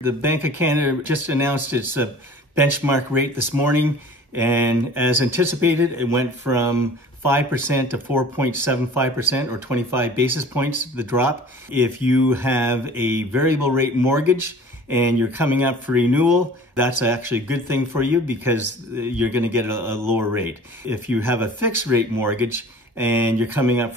The Bank of Canada just announced its uh, benchmark rate this morning, and as anticipated, it went from 5% to 4.75% or 25 basis points, the drop. If you have a variable rate mortgage and you're coming up for renewal, that's actually a good thing for you because you're going to get a, a lower rate. If you have a fixed rate mortgage and you're coming up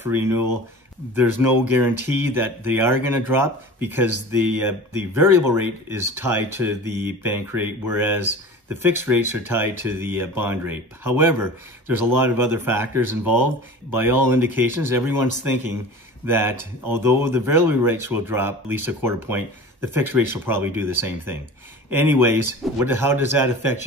for renewal, there's no guarantee that they are going to drop because the uh, the variable rate is tied to the bank rate, whereas the fixed rates are tied to the uh, bond rate. However, there's a lot of other factors involved. By all indications, everyone's thinking that although the variable rates will drop at least a quarter point, the fixed rates will probably do the same thing. Anyways, what, how does that affect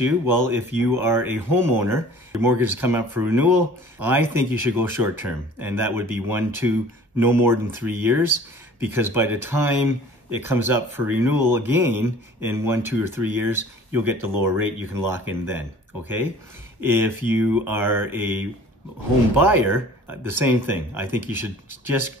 you? Well, if you are a homeowner, your mortgage is coming up for renewal, I think you should go short term. And that would be one, two, no more than three years, because by the time it comes up for renewal again in one, two, or three years, you'll get the lower rate you can lock in then, okay? If you are a home buyer, uh, the same thing. I think you should just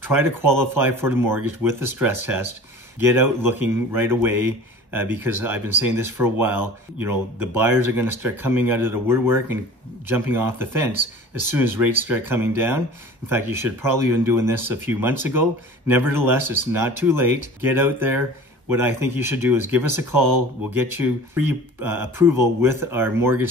try to qualify for the mortgage with the stress test, get out looking right away, uh, because I've been saying this for a while. You know, the buyers are going to start coming out of the woodwork and jumping off the fence as soon as rates start coming down. In fact, you should probably have been doing this a few months ago. Nevertheless, it's not too late. Get out there. What I think you should do is give us a call. We'll get you pre uh, approval with our mortgage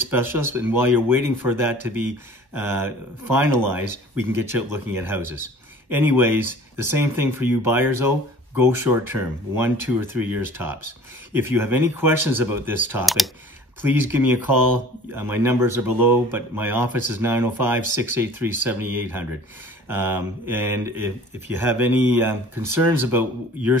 specialist. And while you're waiting for that to be uh, finalized, we can get you out looking at houses. Anyways, the same thing for you buyers though go short term, one, two, or three years tops. If you have any questions about this topic, please give me a call. Uh, my numbers are below, but my office is 905-683-7800. Um, and if, if you have any um, concerns about your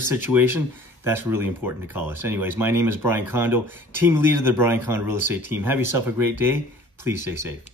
situation, that's really important to call us. Anyways, my name is Brian Kondo, team leader of the Brian Kondo Real Estate Team. Have yourself a great day. Please stay safe.